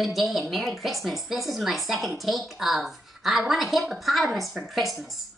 Good day and Merry Christmas. This is my second take of I Want a Hippopotamus for Christmas.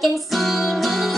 can see me.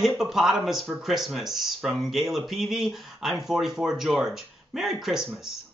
hippopotamus for Christmas from Gayla Peevey. I'm 44 George. Merry Christmas.